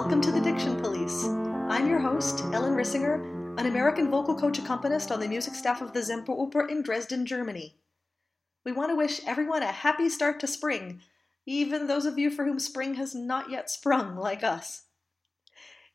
Welcome to the Diction Police. I'm your host, Ellen Rissinger, an American vocal coach accompanist on the music staff of the Semperoper in Dresden, Germany. We want to wish everyone a happy start to spring, even those of you for whom spring has not yet sprung, like us.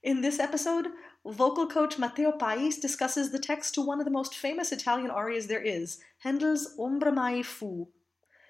In this episode, vocal coach Matteo Pais discusses the text to one of the most famous Italian arias there is, Handel's Ombra mai fu.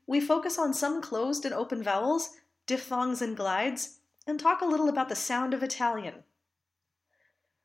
We focus on some closed and open vowels, diphthongs and glides, and talk a little about the sound of Italian.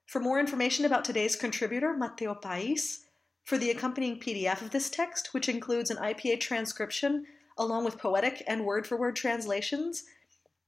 For more information about today's contributor, Matteo Pais, for the accompanying PDF of this text, which includes an IPA transcription along with poetic and word for word translations,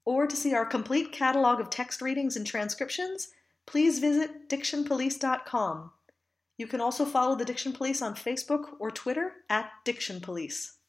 or to see our complete catalog of text readings and transcriptions, please visit dictionpolice.com. You can also follow the Diction Police on Facebook or Twitter at Diction Police.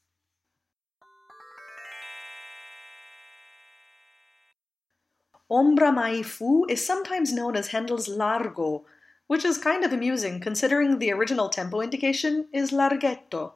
Ombra mai fu is sometimes known as Handel's Largo, which is kind of amusing considering the original tempo indication is Larghetto.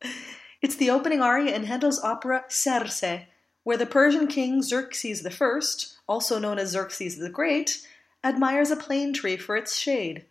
It's the opening aria in Handel's opera Serse, where the Persian king Xerxes I, also known as Xerxes the Great, admires a plane tree for its shade.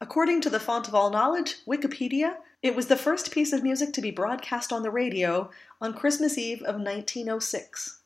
According to the font of all knowledge, Wikipedia, it was the first piece of music to be broadcast on the radio on Christmas Eve of 1906.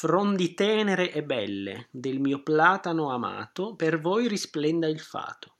Frondi tenere e belle del mio platano amato, per voi risplenda il fato.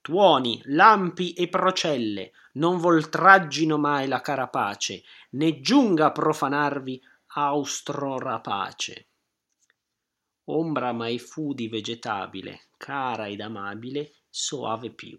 Tuoni, lampi e procelle non voltraggino mai la carapace, né giunga a profanarvi austro rapace. Ombra mai fu di vegetabile, cara ed amabile, soave più.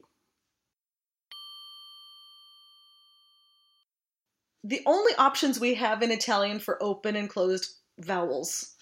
The only options we have in Italian for open and closed vowels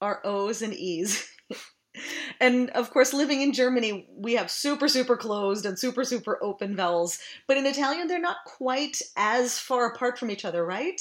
are O's and E's. and of course, living in Germany, we have super, super closed and super, super open vowels. But in Italian, they're not quite as far apart from each other, right?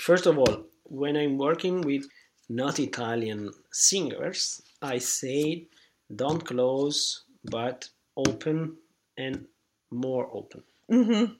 First of all, when I'm working with not Italian singers, I say don't close, but open and more open. Mm-hmm.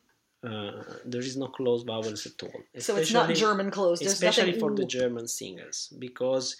Uh, there is no closed vowels at all. So it's not German closed. There's especially nothing, for the. German singers, because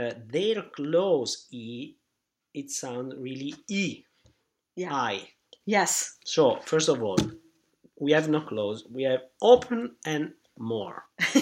uh, their close e, it sounds really e, Yeah. I. Yes. So first of all, we have no close. We have open and more.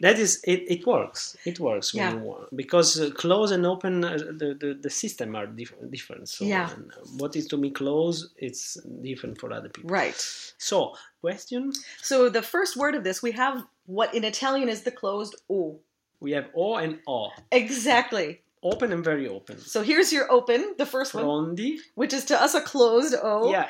That is, it, it works. It works when Yeah. you want because uh, close and open, uh, the, the the system are diff- different. So Yeah. uh, what is to me close, it's different for other people. right. So question, So the first word of this, we have what in Italian is the closed O. we have o and o, Exactly. Open and very open. So here's your open, the first one, Frondi, which is to us a closed O. yeah,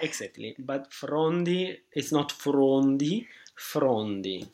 exactly. But frondi, it's not frondi, frondi.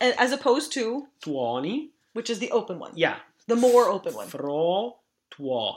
As opposed to, Tuoni, which is the open one. yeah, The more open one. Fro tuo.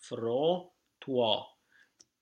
Fro tuo.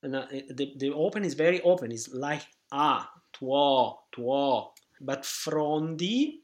And, uh, the, the open is very open. It's like ah, tuo, tuo. But frondi,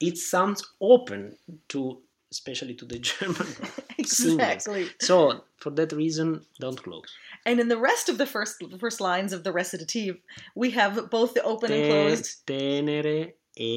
it sounds open to, especially to the German singers. Exactly. So for that reason, don't close. And in the rest of the first the first lines of the recitative, we have both the open and closed. tenere e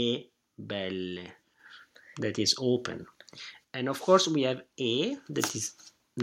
belle. That is open. And of course we have e that is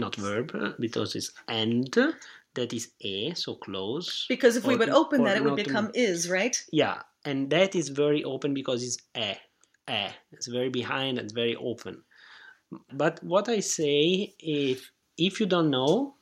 not verb uh, because it's and that is e so close. Because if we Or- would open that, it would become is, right? Yeah, and that is very open because it's e. E. It's very behind, it's very open. But what I say if if you don't know,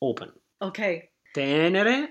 open. Okay. Tenere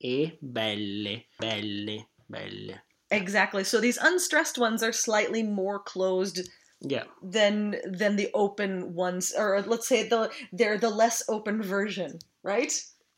e belle. Belle. Belle. Exactly. So these unstressed ones are slightly more closed Yeah. than than the open ones, or let's say the they're the less open version, right?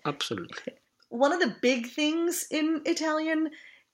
Absolutely. One of the big things in Italian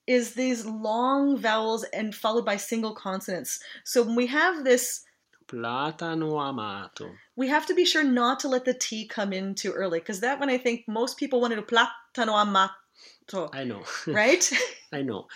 is these long vowels and followed by single consonants. So when we have this, Platano amato. we have to be sure not to let the T come in too early, because that one I think most people want to do platano amato, I know. right? I know.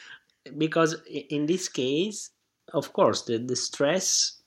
Because in this case, of course, the, the stress,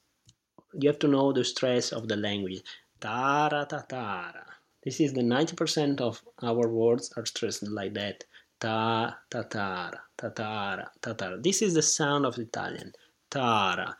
you have to know the stress of the language. Tara tatara. This is the 90% of our words are stressed like that. Ta tatara, tatara, tatara. This is the sound of Italian. Tara.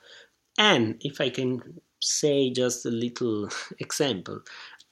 And if I can say just a little example,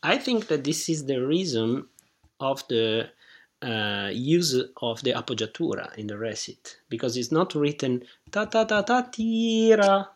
I think that this is the reason of the uh, use of the appoggiatura in the recit because it's not written ta ta ta ta tira.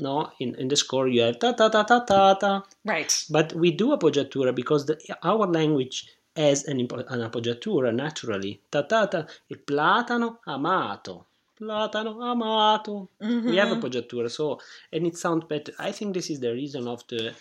No, in, in the score you have ta ta ta ta ta ta. Right. But we do appoggiatura because the, our language has an, an appoggiatura naturally. Ta ta ta, il platano amato. Platano amato. We have Mhm. appoggiatura, so and it sounds better. I think this is the reason of the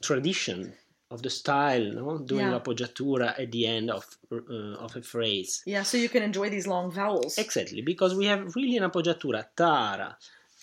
tradition of the style, no, doing Yeah. appoggiatura at the end of uh, of a phrase. Yeah, so you can enjoy these long vowels. Exactly, because we have really an appoggiatura tara,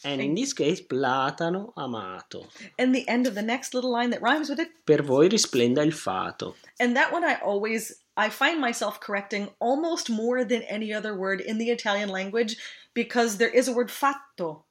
and in this case platano amato. And the end of the next little line that rhymes with it. Per voi risplenda il fato. And that one I always I find myself correcting almost more than any other word in the Italian language because there is a word fatto.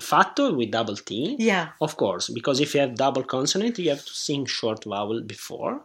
Fatto with double T. Yeah. Of course, because if you have double consonant, you have to sing short vowel before,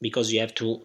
because you have to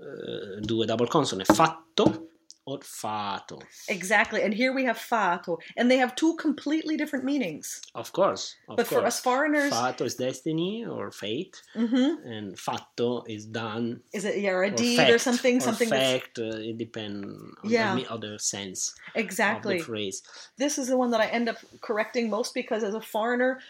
uh, do a double consonant. Fatto or fato. Exactly. And here we have fato. And they have two completely different meanings. Of course. Of but course. for us foreigners, Fato is destiny or fate, Mhm. and fatto is done. is it yeah, or a or deed fact, or something? or something that's fact. Uh, it depends on Yeah. the other sense exactly. of the phrase. this is the one that I end up correcting most because as a foreigner,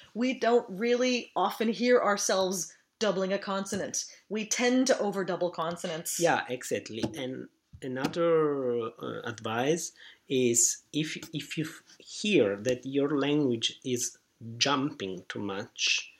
we don't really often hear ourselves doubling a consonant. We tend to over double consonants. Yeah, exactly. And another uh, advice is if if you hear that your language is jumping too much,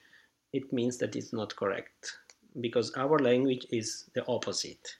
it means that it's not correct because our language is the opposite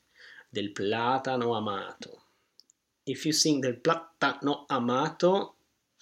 del platano amato. If you sing del platano amato,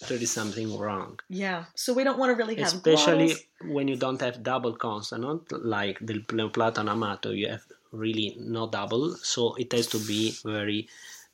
there is something wrong. Yeah. So we don't want to really have Especially when you don't have double consonant, like del pl- platano amato, you have really no double, so it has to be very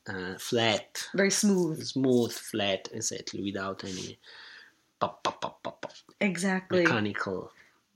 uh, flat, very smooth. smooth, flat, exactly, without any pop, pop, pop, pop, pop, Exactly. mechanical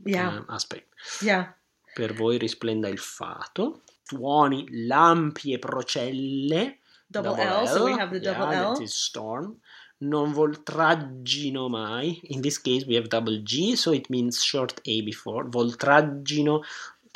Yeah. um, aspect. Yeah. Per voi risplenda il fato, tuoni, lampi e procelle, Double, L, so we have the yeah, double L. that is storm. Non voltraggino mai. In this case, we have double G, so it means short A before. Voltraggino,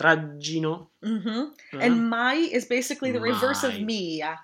traggino. hmm uh, And mai is basically the reverse of Mai. Yeah.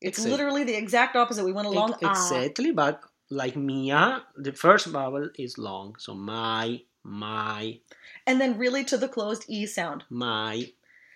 It's Exactly. literally the exact opposite. We went a long ex- ah. exactly, but like Mia, the first vowel is long. So my, my, And then really to the closed E sound. my,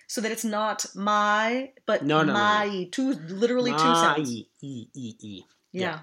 So that it's not my, but No, no, no, no. Two, literally two my, sounds. I, I, I. Yeah.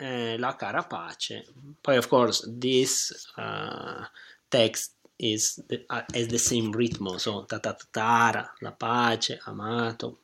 eh, la cara pace. Poi, of course, this uh, text is the, uh, has the same rhythm, so ta ta ta tara, la pace, amato.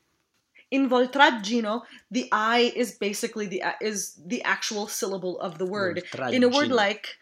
In voltraggino, the I is basically the is the actual syllable of the word. In a word like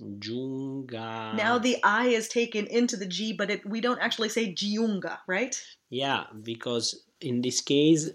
giunga. now the I is taken into the G, but it, we don't actually say giunga, right? yeah, because in this case,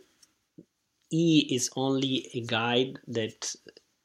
E is only a guide that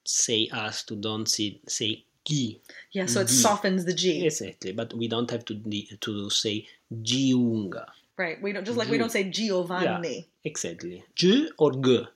say us to don't say, say gi. Yeah, so it G. softens the G. Exactly, but we don't have to to say giunga. Right. We don't just like we don't say Giovanni. Exactly. G or G.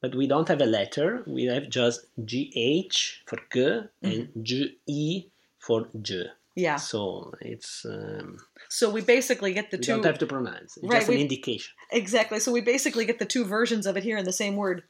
But we don't have a letter. We have just GH for G and GE for J. Yeah. So it's um, So we basically get the we two don't have to pronounce. It's Right, just an we- indication. exactly. So we basically get the two versions of it here in the same word.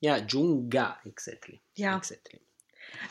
Yeah, giunga. Exactly. Yeah. Exactly.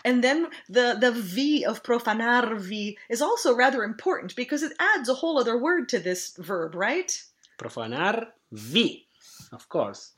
And then the the V of profanarvi is also rather important because it adds a whole other word to this verb, right? Profanar V, of course,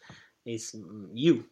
is you.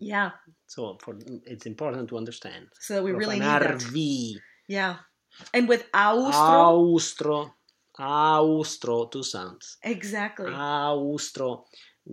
Yeah. So for it's important to understand. So we really need Profanar that. V. Yeah. And with austro, Austro. Austro, two sounds. exactly. Austro.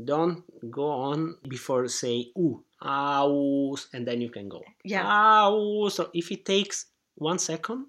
Don't go on before say u. Aus, and then you can go. Yeah. Austro. If it takes one second,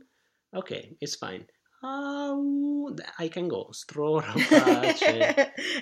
okay, it's fine. Au, I can go.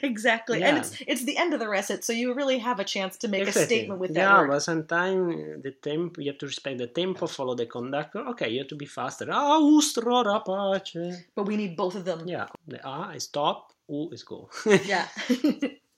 Exactly. And Yeah. it's it's the end of the recit, so you really have a chance to make a statement with that yeah, word. but sometimes the tempo you have to respect the tempo, follow the conductor. Okay, you have to be faster. But we need both of them. Yeah, the A is stop, U is go. Yeah.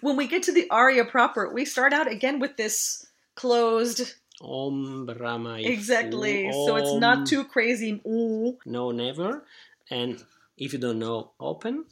when we get to the aria proper, we start out again with this closed Ombra mai fu. Exactly. So it's not too crazy. Ooh. No, never. And if you don't know, open.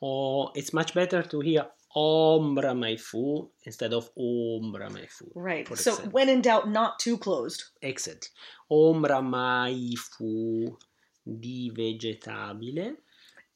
Or it's much better to hear ombra mai fu instead of ombra mai fu. Right. So example. when in doubt, not too closed. Exactly. Ombra mai fu di vegetabile.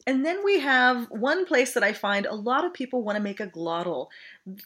And then we have one place that I find a lot of people want to make a glottal.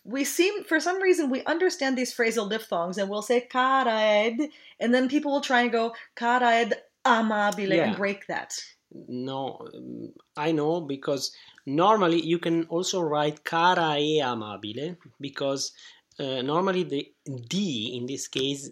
We seem, for some reason, we understand these phrasal diphthongs and we'll say karaed, and then people will try and go karaed amabile and break that. No, I know because normally you can also write cara e amabile because uh, normally the D in this case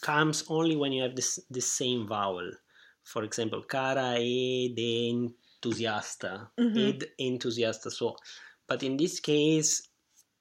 comes only when you have this the same vowel. For example, cara ed entusiasta, Mhm. ed entusiasta. So, but in this case,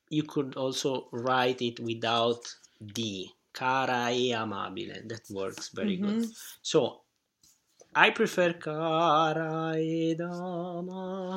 you could also write it without D. Cara e amabile. That works very good. Mhm. So I prefer cara ed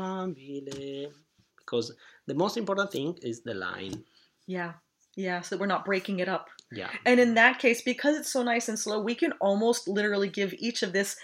amabile because the most important thing is the line. Yeah. Yeah, so we're not breaking it up. Yeah. And in that case, because it's so nice and slow, we can almost literally give each of this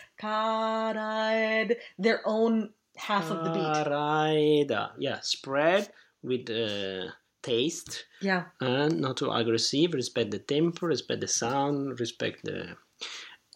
their own half of the beat. Yeah, spread with uh, taste Yeah. and not too aggressive. Respect the tempo, respect the sound, respect the.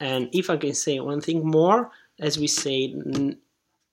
And if I can say one thing more, as we say,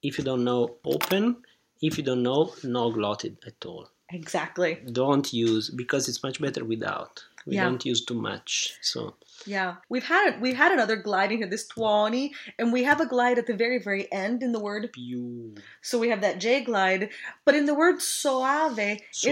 if you don't know, open. If you don't know, no glotted at all. Exactly. don't use because it's much better without. We Yeah. don't use too much. So Yeah. We've had we've had another glide in here, this twenty, and we have a glide at the very, very end in the word. più So we have that J glide. But in the word soave, it's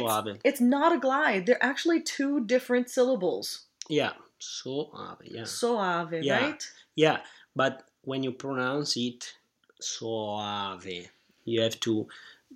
it's not a glide. They're actually two different syllables. Yeah, soave. Yeah, Soave, Yeah. right? yeah. But when you pronounce it soave, you have to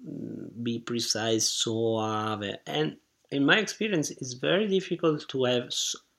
mm, be precise. soave, and in my experience, it's very difficult to have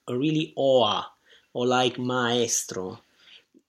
a really oa or like maestro.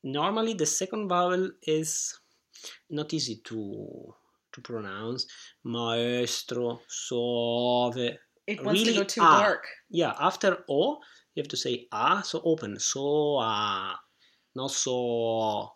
Normally, the second vowel is not easy to to pronounce. Maestro, suave. It wants to Really go too ah. dark. Yeah, after o, you have to say ah, so open. So ah, not so.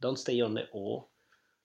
Don't stay on the o,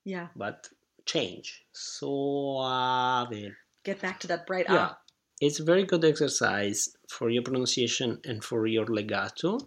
Yeah. but change. Suave. Get back to that bright Yeah, ah. It's a very good exercise for your pronunciation and for your legato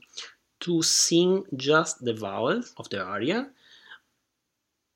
to sing just the vowels of the aria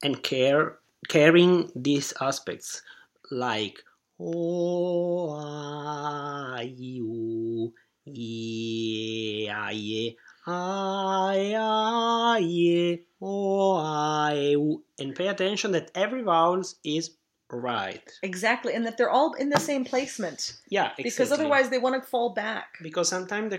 and care carrying these aspects like o a u e a e I, I, o, I, u. and pay attention that every vowel is right. Exactly. And that they're all in the same placement. Yeah, Because otherwise they want to fall back. because sometimes the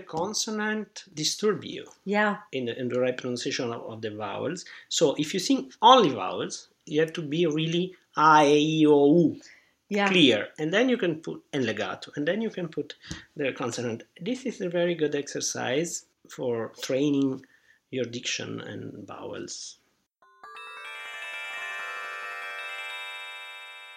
consonant disturb you Yeah. in the, in the right pronunciation of, of the vowels. So if you sing only vowels, you have to be really I, E, O, U, Yeah. clear, and then you can put and legato, and then you can put the consonant. This is a very good exercise for training your diction and vowels.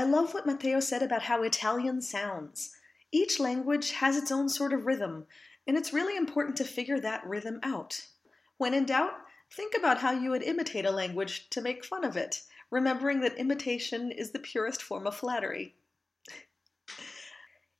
I love what Matteo said about how Italian sounds. Each language has its own sort of rhythm, and it's really important to figure that rhythm out. When in doubt, think about how you would imitate a language to make fun of it, remembering that imitation is the purest form of flattery.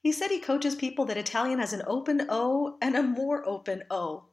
He said he coaches people that Italian has an open O and a more open O.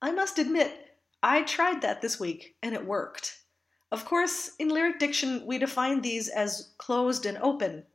I must admit, I tried that this week, and it worked. Of course, in lyric diction, we define these as closed and open,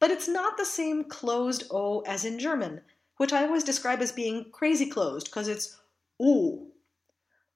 but it's not the same closed O as in German, which I always describe as being crazy closed because it's ooh.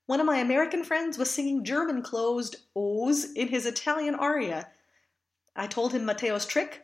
One of my American friends was singing German closed O's in his Italian aria. I told him Matteo's trick,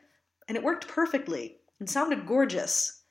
and it worked perfectly and sounded gorgeous.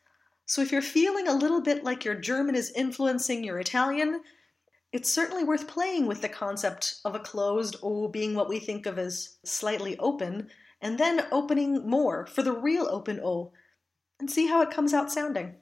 So if you're feeling a little bit like your German is influencing your Italian, it's certainly worth playing with the concept of a closed O being what we think of as slightly open, and then opening more for the real open O, and see how it comes out sounding.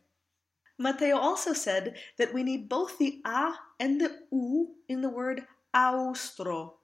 Matteo also said that we need both the A and the U in the word austro.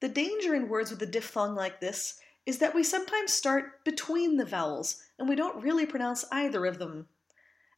The danger in words with a diphthong like this is that we sometimes start between the vowels and we don't really pronounce either of them.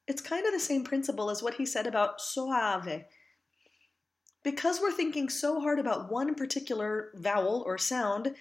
It's kind of the same principle as what he said about soave. Because we're thinking so hard about one particular vowel or sound,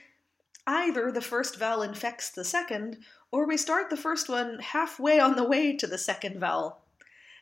either the first vowel infects the second, or we start the first one halfway on the way to the second vowel.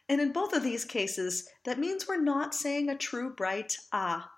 And in both of these cases, that means we're not saying a true bright ah.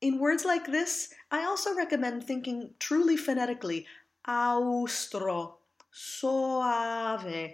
In words like this, I also recommend thinking truly phonetically austro, soave.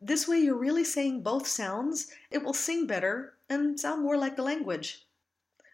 This way, you're really saying both sounds, it will sing better and sound more like the language.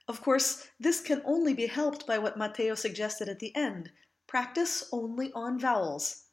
Of course, this can only be helped by what Matteo suggested at the end practice only on vowels.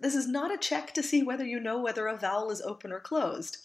This is not a check to see whether you know whether a vowel is open or closed.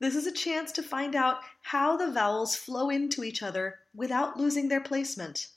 This is a chance to find out how the vowels flow into each other without losing their placement.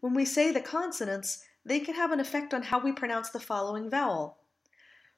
When we say the consonants, they can have an effect on how we pronounce the following vowel.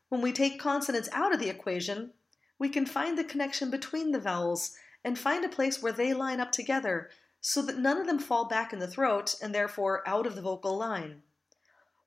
When we take consonants out of the equation, we can find the connection between the vowels and find a place where they line up together so that none of them fall back in the throat and therefore out of the vocal line.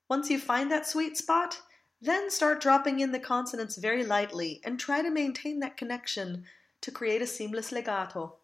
Once you find that sweet spot, then start dropping in the consonants very lightly and try to maintain that connection to create a seamless legato.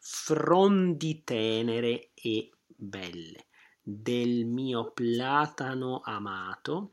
Frondi tenere e belle del mio platano amato,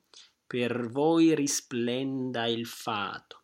per voi risplenda il fato.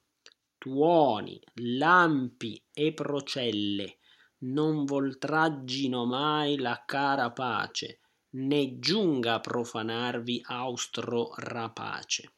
Tuoni, lampi e procelle, non voltraggino mai la cara pace, né giunga a profanarvi austro rapace.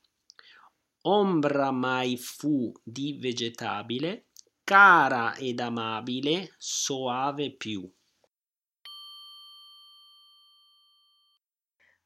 Ombra mai fu di vegetabile, cara ed amabile, soave più.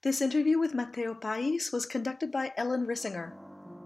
This interview with Matteo Pais was conducted by Ellen Rissinger.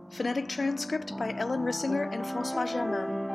Phonetic transcript by Ellen Rissinger and Francois Germain.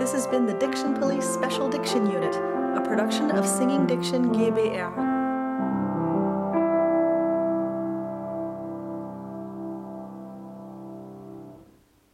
This has been the Diction Police Special Diction Unit, a production of Singing Diction GBR.